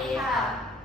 ดีค่ะ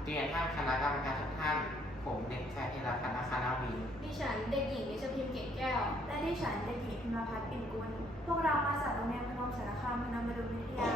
เรียนท่านคณะกรรมการทุกท่าน ผมเด็กชายธีรพัฒน์นาคานาวินดิฉันเด็กหญิงนิชพิมพ์เก่งแก้ว และที่ฉันเด็กหญิงพิมพัฒน์ปิ่นกุลพวกเรามาจากโรงเรียนพนมสารคามพนมรุวิทยา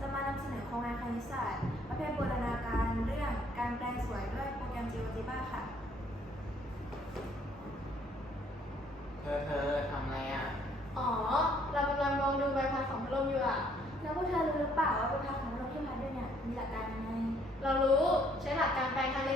จะมานำเสนอโครงงานคณิตศาสตร์ ประเภทบูรณาการเรื่องการแปลงสวยด้วยโปรแกรม GeoGebra ค่ะ เธอเธอทำอะไรอะ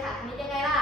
ขาคณิตยังไงล่ะ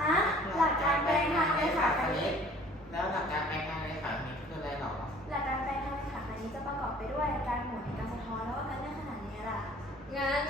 ฮะ หลักการแปลงทางเลขาคณิต แล้วหลักการแปลงทางเลขาคณิตคืออะไรหรอ หลักการแปลงทางเลขาคณิตจะประกอบไปด้วยการหมุนการสะท้อนแล้วก็การเลื่อนขนาดนี้ล่ะ งั้น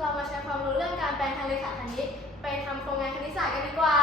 เรามาใช้ความรู้เรื่องการแปลงทางเลขาคณิต ไปทำโครงงานคณิตศาสตร์กันดีกว่า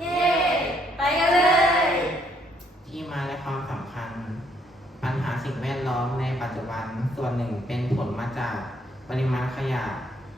เย้ ไปกันเลย ที่มาและความสำคัญ ปัญหาสิ่งแวดล้อมในปัจจุบันส่วนหนึ่งเป็นผลมาจากปริมาณขยะ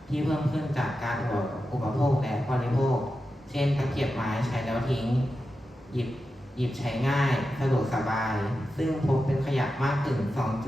ที่เพิ่มขึ้นจากการอุปโภคและบริโภค เช่นตะเกียบไม้ใช้แล้วทิ้ง หยิบหยิบใช้ง่ายสะดวกสบาย ซึ่งพบเป็นขยะมากถึง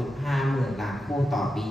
2.5 หมื่นล้านคู่ต่อปี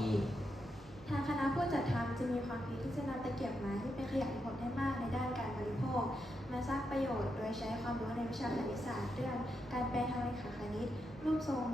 ทางคณะผู้จัดทำจะมีความคิดที่จะนำตะเกียบไม้ที่เป็นขยะที่พบได้มากในด้านการบริโภค มาสร้างประโยชน์โดยใช้ความรู้ในวิชาคณิตศาสตร์เรื่อง การแปลทางเลขาคณิต รูปทรง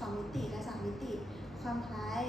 สองมิติและสามมิติ ความคล้าย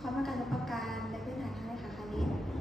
ความต้องการอุปการและพื้นฐานทางเลขาคณิต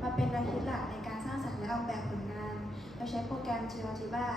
มาเป็นแนวคิดหลักในการสร้างสรรค์และออกแบบผลงานโดยใช้โปรแกรม GeoGebra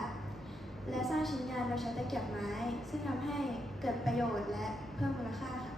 และสร้างชิ้นงานโดยใช้ตะเกียบไม้ ซึ่งทำให้เกิดประโยชน์และเพิ่มมูลค่าค่ะ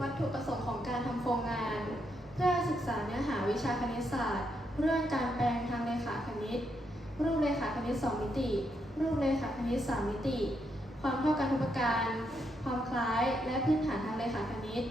วัตถุประสงค์ของการทำโครงงาน เพื่อศึกษาเนื้อหาวิชาคณิตศาสตร์ เรื่องการแปลงทางเลขาคณิต รูปเลขาคณิต 2 มิติ รูปเลขาคณิต 3 มิติ ความเท่ากันทุกประการ ความคล้ายและพื้นฐานทางเลขาคณิต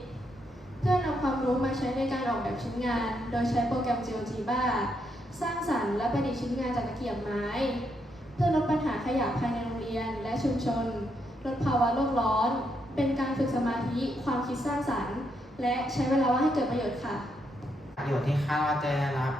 เพื่อนำความรู้มาใช้ในการออกแบบชิ้นงาน โดยใช้โปรแกรม GeoGebra สร้างสรรค์และประดิษฐ์ชิ้นงานจากตะเกียบไม้ เพื่อลดปัญหาขยะภายในโรงเรียนและชุมชน ลดภาวะโลกร้อน เป็นการฝึกสมาธิ ความคิดสร้างสรรค์ และใช้เวลาว่างให้เกิดประโยชน์ค่ะ ประโยชน์ที่คาดว่าจะได้รับ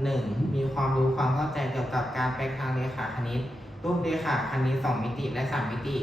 1. มีความรู้ความเข้าใจเกี่ยวกับการแปทางเลขาคณิต รูปเลขาคณิต 2 มิติและ 3 มิติ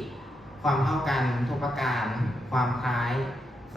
ความเท่ากันทุกประการ ความคล้าย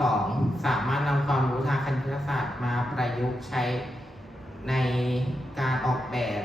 2. สามารถนำความรู้ทางคณิตศาสตร์มาประยุกต์ใช้ในการออกแบบ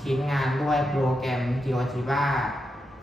ชิ้นงานด้วยโปรแกรม GeoGebra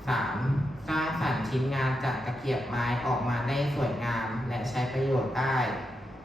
3. สร้างสรรค์ชิ้นงานจากตะเกียบไม้ออกมาได้สวยงามและใช้ประโยชน์ได้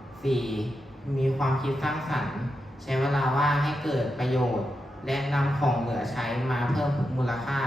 4. มีความคิดสร้างสรรค์ ใช้เวลาว่างให้เกิดประโยชน์ และนำของเหลือใช้มาเพิ่มมูลค่า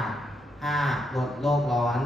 5. ลดโลกร้อน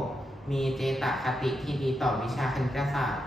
6. มีเจตคติที่ดีต่อวิชาคณิตศาสตร์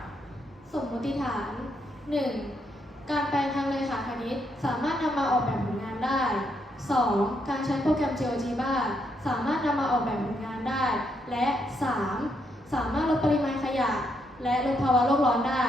สมมติฐาน 1. การแปลงทางเลขาคณิต สามารถนำมาออกแบบผลงานได้ 2. การใช้โปรแกรม GeoGebra สามารถนำมาออกแบบผลงานได้ และ 3. สามารถลดปริมาณขยะ และลดภาวะโลกร้อนได้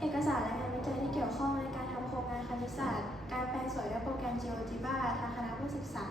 เอกสารและงานวิจัยที่เกี่ยวข้องในการทำโครงงานคณิตศาสตร์ การแปลงสวยด้วยโปรแกรม GeoGebra ทางคณะผู้ศึกษา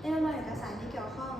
ได้รวบเอกสารที่เกี่ยวข้อง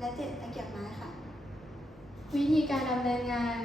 และ 7. ตะเกียบไม้ค่ะ วิธีการดำเนินงาน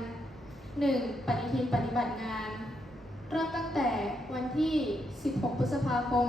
1. ปฏิทินปฏิบัติงาน เริ่มตั้งแต่วันที่ 16 พฤษภาคม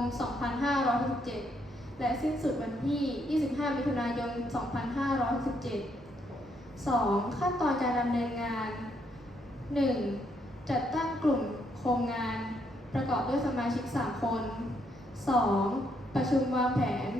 2567 และสิ้นสุดวันที่ 25 มิถุนายน 2567 2. ขั้นตอนการดำเนินงาน 1. จัดตั้งกลุ่มโครงงาน ประกอบด้วยสมาชิก 3 คน 2. ประชุมวางแผน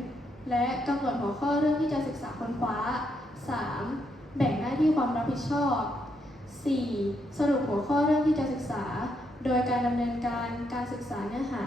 และกำหนดหัวข้อเรื่องที่จะศึกษาค้นคว้า 3. แบ่งหน้าที่ความรับผิดชอบ 4. สรุปหัวข้อเรื่องที่จะศึกษา โดยการดำเนินการการศึกษาเนื้อหา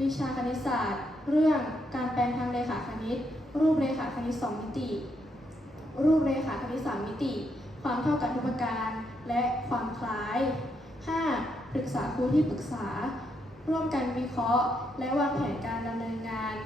วิชาคณิตศาสตร์ เรื่องการแปลงทางเลขาคณิต รูปเลขาคณิต 2 มิติ รูปเลขาคณิต 3 มิติ ความเท่ากันทุกประการ และความคล้าย 5. ปรึกษาครูที่ปรึกษา ร่วมกันวิเคราะห์ และวางแผนการดำเนินงาน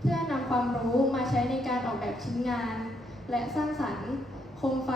เพื่อนำความรู้มาใช้ในการออกแบบชิ้นงาน และสร้างสรรค์โคมไฟ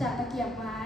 จากตะเกียบไม้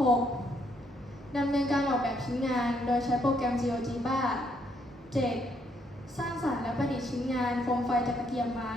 6. ดำเนินการออกแบบชิ้นงาน โดยใช้โปรแกรม GeoGebra 7. สร้างสรรค์และประดิษฐ์ชิ้นงานโคมไฟจากตะเกียบไม้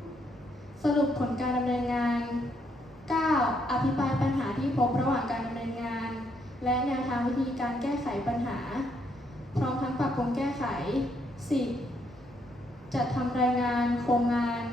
8. สรุปผลการดำเนินงาน 9. อภิปรายปัญหาที่พบระหว่างการดำเนินงาน และแนวทางวิธีการแก้ไขปัญหา พร้อมทั้งปรับปรุงแก้ไข 10. จัดทำรายงานโครงงาน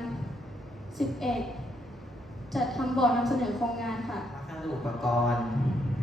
11. จัดทำบอร์ดนำเสนอโครงงานค่ะวัสดุอุปกรณ์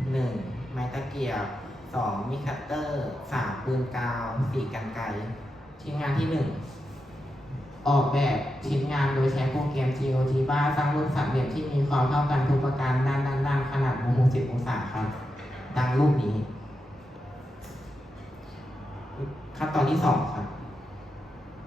1. ไม้ตะเกียบ 2. มีคัตเตอร์ 3. ปืนกาว 4. กันไกรชิ้นงานที่ 1 ออกแบบชิ้นงานโดยใช้โปรแกรม GeoGebra สร้างรูปสามเหลี่ยมที่มีความเท่ากันทุกประการด้านด้านด้านขนาดมุม60องศาครับ ดังรูปนี้ ขั้นตอนที่2ครับ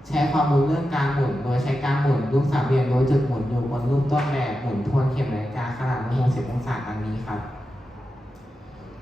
ใช้ความรู้เรื่องการหมุน โดยใช้การหมุนรูปสามเหลี่ยมโดยจุดหมุนอยู่บนรูปต้นแบบหมุนทวนเข็มนาฬิกาขนาดมุม60องศาดังนี้ครับ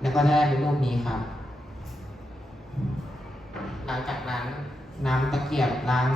แล้วก็ได้เป็นรูปนี้ครับ หลังจากนั้นนำตะเกียบล้าง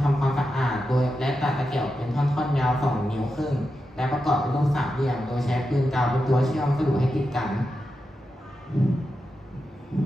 ทำความสะอาดโดยและตัดตะเกียบเป็นท่อนๆยาว2นิ้วครึ่ง และประกอบเป็นรูปสามเหลี่ยม โดยใช้ปืนกาวเป็นตัวเชื่อมสรุปให้ติดกัน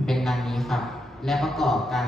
เป็นดังนี้ครับ และประกอบกัน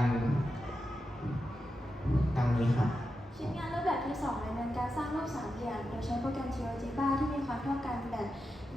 ดังนี้ครับชิ้นงานรูปแบบที่2ดำเนินการสร้างรูปสามเหลี่ยมโดยใช้โปรแกรม GeoGebra ที่มีความเท่ากันแบบ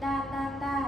ด้านด้านด้าน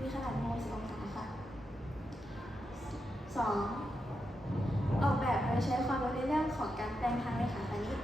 มีขนาด60องศาค่ะ 2. ออกแบบโดยใช้ความรู้ในเรื่องของการแปลงทางเลขาคณิต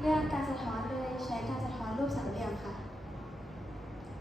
เรื่องการสะท้อนโดยใช้การสะท้อนรูปสามเหลี่ยมค่ะ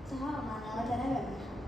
สะท้อนออกมาแล้วจะได้แบบนี้ค่ะ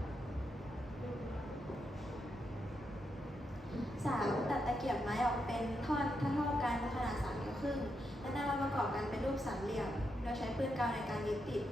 สามตัดตะเกียบไม้ออกเป็นท่อนเท่าๆกันขนาดสามนิ้วครึ่งและนำมาประกอบกันเป็นรูปสามเหลี่ยม โดยใช้ปืนกาวในการยึดติด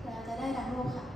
เราจะได้ดังรูปค่ะ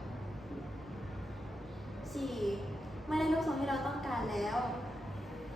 สี่เมื่อได้รูปทรงที่เราต้องการแล้ว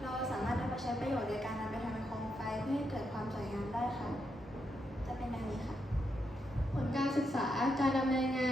เราสามารถนำมาใช้ประโยชน์โดยการนำไปทำเป็นโคมไฟเพื่อให้เกิดความสวยงามได้ค่ะ จะเป็นดังนี้ค่ะ ผลการศึกษาการดำเนินงาน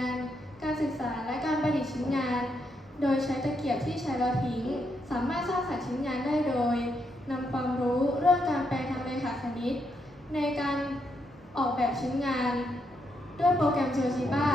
โดยใช้ตะเกียบที่ใช้แล้วทิ้ง สามารถสร้างสรรค์ชิ้นงานได้โดยนำความรู้เรื่องการแปลงทางเลขาคณิต ในการออกแบบชิ้นงาน ด้วยโปรแกรม GeoGebra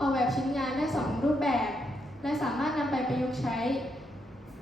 ออกแบบชิ้นงานได้สองรูปแบบ และสามารถนำไปประยุกต์ใช้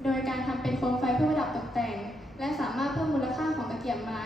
โดยการทำเป็นโคมไฟเพื่อประดับตกแต่ง และสามารถเพิ่มมูลค่าของตะเกียบไม้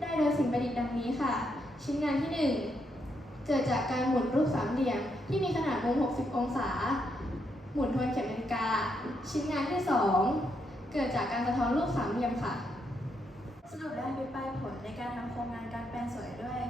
ได้โดยสิ่งประดิษฐ์ดังนี้ค่ะ ชิ้นงานที่หนึ่งเกิดจากการหมุนรูปสามเหลี่ยมที่มีขนาดมุม 60 องศา หมุนทวนเข็มนาฬิกา ชิ้นงานที่ 2 เกิดจากการสะท้อนรูปสามเหลี่ยมค่ะ สรุปได้อภิปรายผลในการทำโครงงานการแปลงสวยด้วย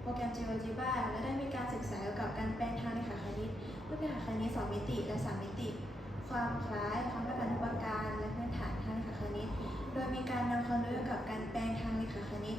โปรแกรม GeoGebra และได้มีการศึกษาเกี่ยวกับการแปลงทางเลขาคณิตรูปเลขาคณิต2มิติและ 3 มิติ ความคล้ายความต้องการทุกปการและพื้นฐานทางเลขาคณิต โดยมีการนำความรู้เกี่ยวกับการแปลงทางเลขาคณิต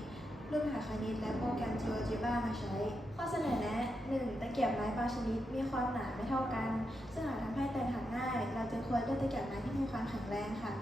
รูปแบบคณิตและโปรแกรม GeoGebra มาใช้ ข้อเสนอแนะ 1. ตะเกียบไม้บางชนิดมีความหนาไม่เท่ากัน ซึ่งอาจทำให้แตกหักง่าย เราจะควรเลือกตะเกียบไม้ที่มีความแข็งแรงค่ะ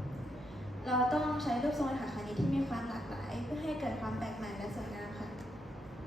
2. เราต้องใช้รูปทรงรหัสคณิตที่มีความหลากหลาย เพื่อให้เกิดความแปลกใหม่และสวยงามค่ะ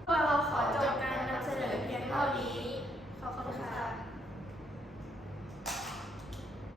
พวกเราขอจบการนำเสนอเพียงเท่านี้ ขอบคุณค่ะ